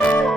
คื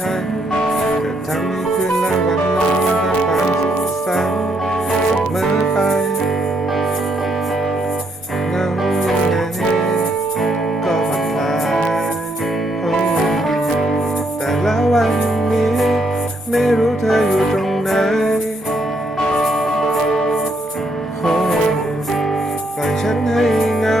ฉันให้เหงา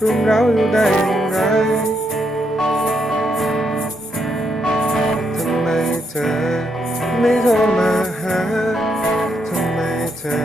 รุมเร้าอยู่ได้อย่างไร ทำไมเธอไม่โทรมาหา ทำไมเธอ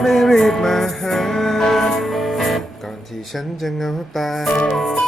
ไม่รีบมาหา ก่อนที่ฉันจะเหงาตาย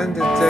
ต้อง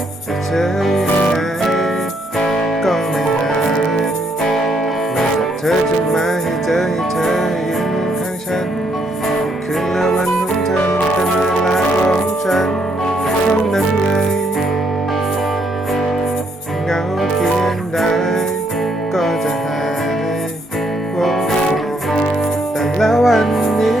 แต่ละวันนี้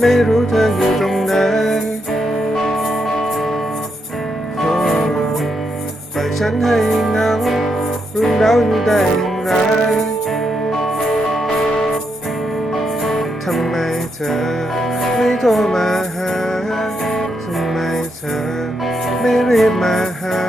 ไม่รู้เธออยู่ตรงไหนโอ้ปล่อยฉันให้เหงารู้เราอยู่ได้อย่างไรทำไมเธอไม่โทรมาหาทำไมเธอไม่รีบมาหา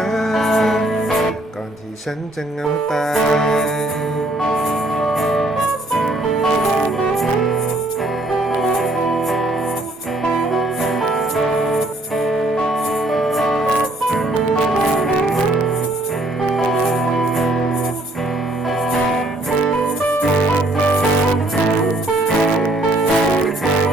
ก่อนที่ฉันจะเงาตาย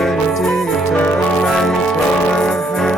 คืนที่เธอไม่โทรมาหา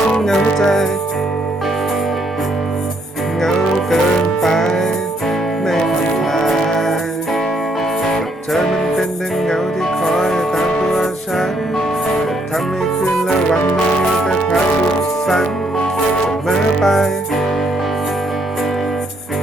ฉันเหงาใจเหงาเกินไป ไม่ผ่อนคลายเธอมันเป็นดังเงาที่คอยตามตัวฉันทำให้คืนละวันมันมีแต่ความสุขสันต์เสมอไป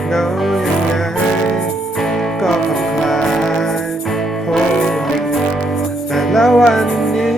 เหงายังไงก็ผ่อน วันนี้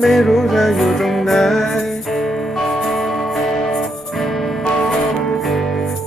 ไม่รู้เธออยู่ตรงไหน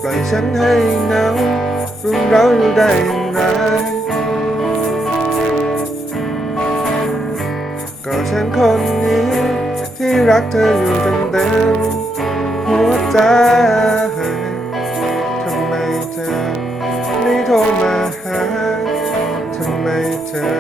ปล่อยฉันให้เหงารุมเราอยู่ได้อย่างไรก็ฉันคนนี้ ที่รักเธออยู่เต็มเต็มหัวใจทำไมเธอไม่โทรมาหาทำไมเธอ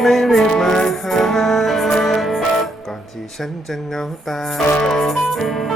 ไม่รีบ ฉันจะเงาตาย